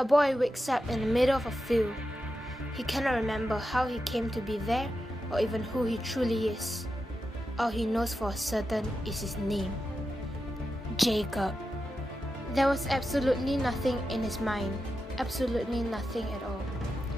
A boy wakes up in the middle of a field. He cannot remember how he came to be there or even who he truly is. All he knows for certain is his name Jacob. There was absolutely nothing in his mind, absolutely nothing at all.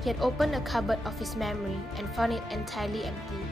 He had opened a cupboard of his memory and found it entirely empty.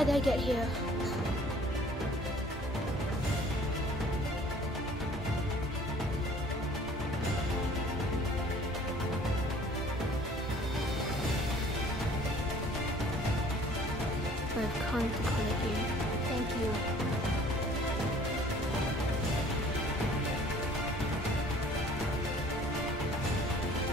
How did I get here? I've come to collect you. Thank you.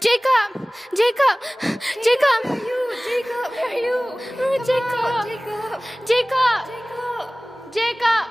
Jacob! Jacob! Jacob! You? Jacob, where are you? Oh, Jacob. Jacob. Jacob! Jacob. Jacob!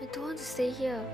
I don't want to stay here.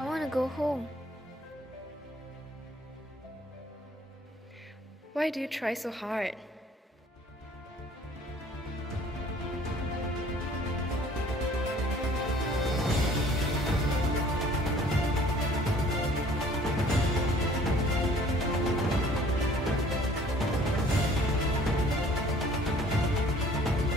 I want to go home. Why do you try so hard?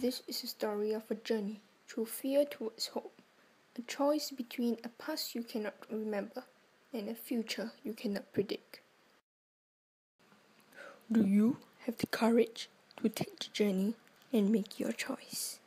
This is a story of a journey through fear towards hope, a choice between a past you cannot remember and a future you cannot predict. Do you have the courage to take the journey and make your choice?